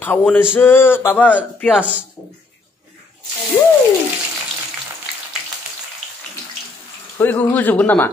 타원에서 봐봐 피아스 hơi cứ hư chụp cái nào mà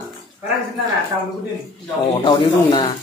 ồ tao đi dùng là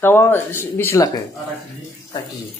tao biết là cái tại gì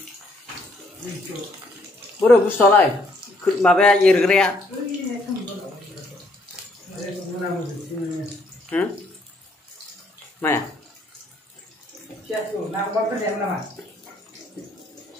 bữa rồi bút xóa lại mà bé gì rồi đấy hả mày à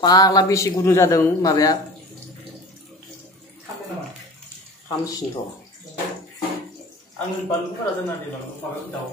फाग्ला बेसे गुदुं जादों माबाया हामसिनथ' आंनि बानलुफोरा जोंना दे बानलु माबा दाउ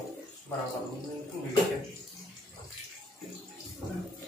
बारा बानलु फुंबिलिखाय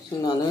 जोंनानो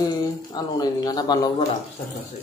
आलौनाय नङा ना बानलाबो बारा फिसासो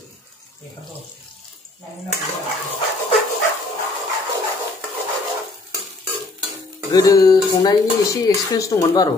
गोदो संनायनि एसे एक्सपिरियेन्स दंमोन बारु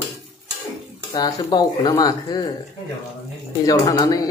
दासो बावखो ना माखो हिन्जाव लानानै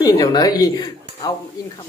हिन्जावना आव इनकाम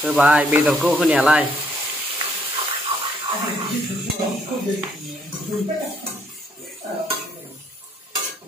होबाय बेदरखौ होनायालाय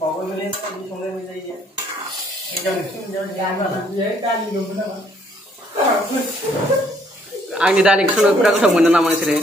बावबो माने बिदि संनाय मोनजायो हिनजाव नोंसोर मोनजायो आंनि दानि संनायफोरा गोथाव मोनो नामा नोंसोरो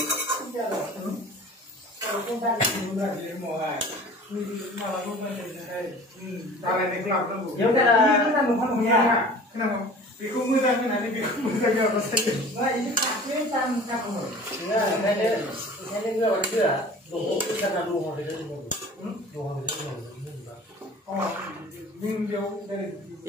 बेखौ मोजां होनानै बेखौ मोजां होआबासो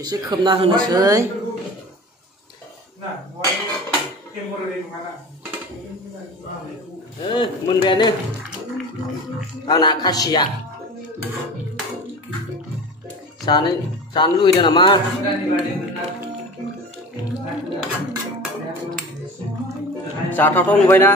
एसे खोबना होनोसै ओ, मोनबायानो आंना खासिया जानो जानो लुगैदों नामा sao thao thông vậy nè